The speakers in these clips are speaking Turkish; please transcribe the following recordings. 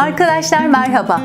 Arkadaşlar merhaba.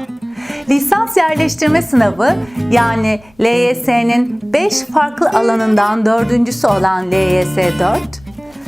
Lisans yerleştirme sınavı yani LYS'nin 5 farklı alanından dördüncüsü olan LYS 4,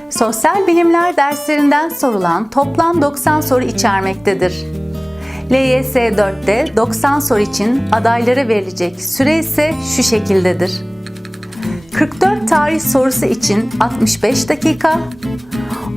sosyal bilimler derslerinden sorulan toplam 90 soru içermektedir. LYS 4'te 90 soru için adaylara verilecek süre ise şu şekildedir. 44 tarih sorusu için 65 dakika,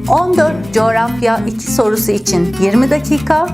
14 coğrafya 2 sorusu için 20 dakika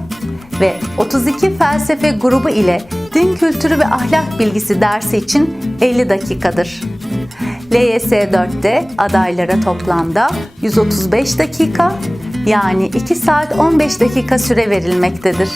ve 32 felsefe grubu ile din kültürü ve ahlak bilgisi dersi için 50 dakikadır. LYS 4'te adaylara toplamda 135 dakika yani 2 saat 15 dakika süre verilmektedir.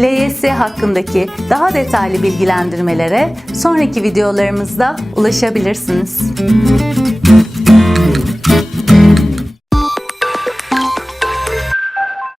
LYS hakkındaki daha detaylı bilgilendirmelere sonraki videolarımızda ulaşabilirsiniz.